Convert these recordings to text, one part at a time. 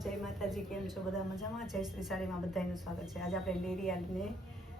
જય માતાજી, કેમ છો? બધા મજામાં? જય શ્રી સાડીમાં બધાનું સ્વાગત છે. આજે આપણે લેરિયાને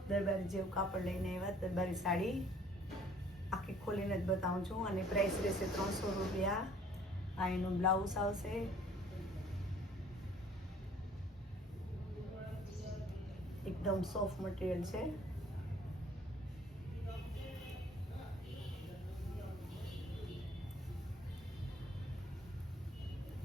દરબારી જેવું કાપડ લઈને આવ્યા દરબારી સાડી. આખી ખોલીને જ બતાવું છું. અને પ્રાઇસ રહેશે ત્રણસો રૂપિયા. આ એનું બ્લાઉઝ આવશે. એકદમ સોફ્ટ મટીરિયલ છે.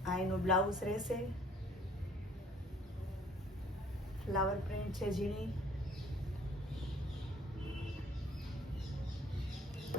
આ એનું બ્લાઉઝ રહેશે. ફ્લાવર પ્રિન્ટ છે ઝીણી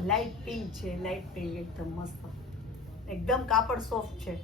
લાઇટ પિંક છે લાઇટ પિંક એકદમ મસ્ત એકદમ કાપડ સોફ્ટ છે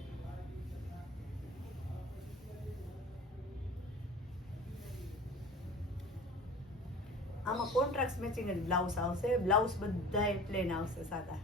આમાં કોન્ટ્રાક્ટ મેચિંગ જ બ્લાઉઝ આવશે બ્લાઉઝ બધા પ્લેન આવશે સાદા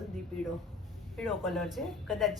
હલ્દી પીળો પીળો કલર છે. કદાચ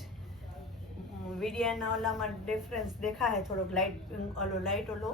વિડિયાના ઓલામાં ડિફરન્સ દેખાય થોડોક લાઇટ ઓલો લાઇટ ઓલો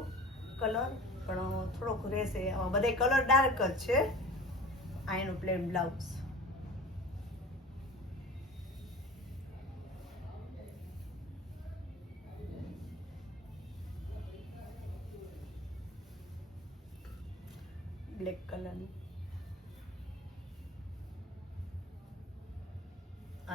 કલર પણ થોડોક રહેશે. બધે કલર ડાર્ક જ છે. આ એનું પ્લેન બ્લાઉઝ બ્લેક કલરનું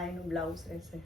આ એનું બ્લાઉઝ રહેશે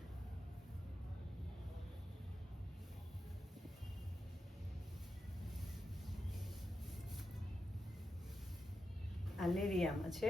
આ લેરિયામાં છે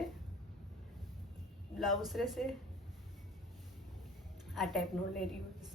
બ્લાઉઝ રહેશે આ ટાઈપનું લેરિયું રહેશે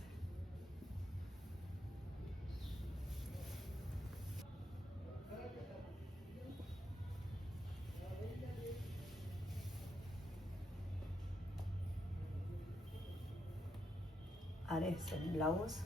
આ રહેશે બ્લાઉઝ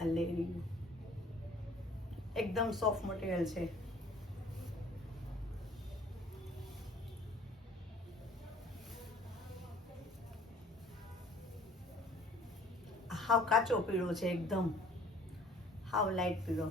આ લેરિયું એકદમ સોફ્ટ મટીરિયલ છે. હાવ કાચો પીળો છે એકદમ. હાવ લાઈટ પીળો.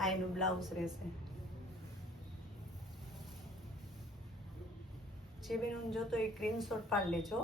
આ એનું બ્લાઉઝ રહેશે. જે બેન જોતો એ સ્ક્રીનશોટ પાડી લેજો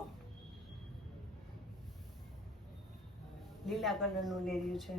લીલા કલરનું લેર્યું છે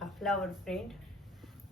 આ ફ્લાવર પ્રિન્ટ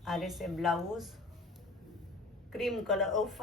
આ રહેશે બ્લાઉઝ, ક્રીમ કલર ઓફ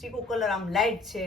ચીકુ કલર આમ લાઇટ છે.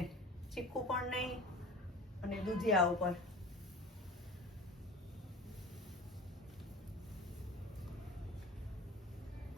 ચીકુ પણ નહીં અને દૂધિયા ઉપર.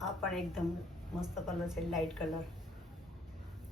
આ પણ એકદમ મસ્ત કલર છે લાઇટ કલર.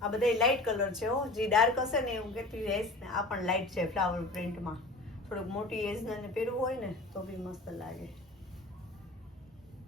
આ બધા લાઇટ કલર છે હો. જે ડાર્ક હશે ને એવું કેટલી એજ ને. આ પણ લાઇટ છે ફ્લાવર પ્રિન્ટમાં થોડુંક મોટી એજને પહેરવું હોય ને તો બી મસ્ત લાગે.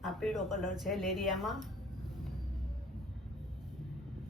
આ પીળો કલર છે લેરિયામાં.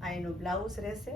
આ એનું બ્લાઉઝ રહેશે.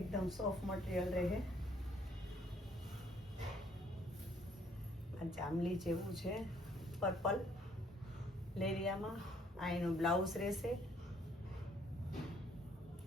એકદમ સોફ્ટ મટીરિયલ રહે. આ જાંબલી જેવું છે, પર્પલ લેરિયામાં. આ એનું બ્લાઉઝ રહેશે.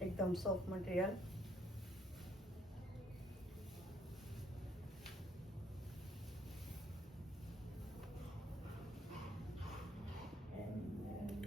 એકદમ સોફ્ટ મટીરિયલ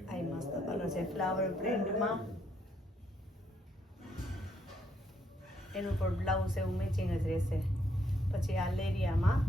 આ મસ્ત છે. ફ્લાવર પ્રિન્ટમાં એનું પણ બ્લાઉઝ એવું મેચિંગ જ રહેશે. પછી આ લેરિયામાં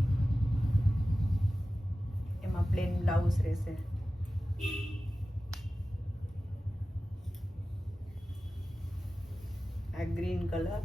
એમાં પ્લેન બ્લાઉઝ રહેશે. આ ગ્રીન કલર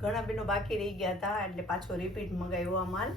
ઘણા બહેનો બાકી રહી ગયા હતા, એટલે પાછો રિપીટ મંગાવ્યો આ માલ.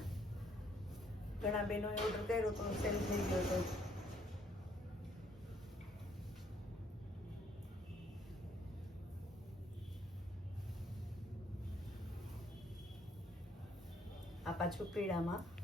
ઘણા બહેનોએ ઓર્ડર કર્યો તો સેલ થઈ ગયો હતો. આ પાછું પીળામાં.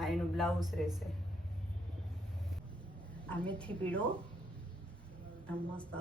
આ એનું બ્લાઉઝ રહેશે. આ મેથી પીળો. મસ્ત.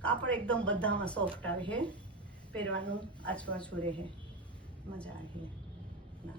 કાપડ એકદમ બધામાં સોફ્ટ આવે છે. પહેરવાનું આછું આછું રહે. મજા આવે ના.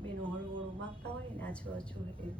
બેનું હળવું હળવું માગતા હોય ને આછું આછું રહે.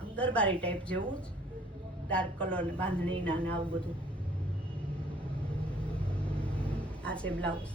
આમ દરબારી ટાઈપ જેવું જ. ડાર્ક કલર બાંધણીના ને આવું બધું. આ છે બ્લાઉઝ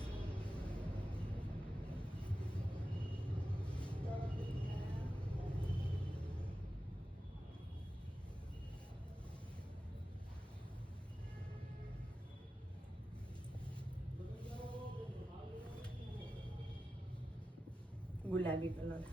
ગુલાબી કલર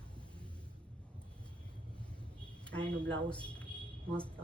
આ એનું બ્લાઉઝ મસ્ત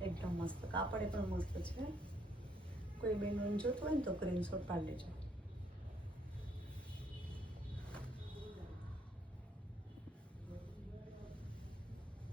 એકદમ મસ્ત કાપડ પણ મસ્ત છે કોઈ બેન જોતું હોય ને તો સ્ક્રીનશોટ પાડી લેજો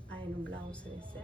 આ એનું બ્લાઉઝ રહેશે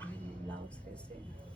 આ એનું બ્લાઉઝ રહેશે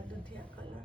આ દુધિયા કલર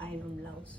આ બ્લાઉઝ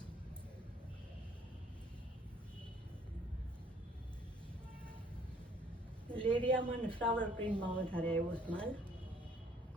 લેરિયામાં ને ફ્લાવર પ્રિન્ટમાં વધારે આવ્યો છે માલ.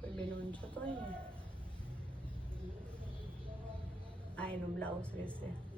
કોઈ બેનોન જોતો હોય ને? આ એનું બ્લાઉઝ રહેશે.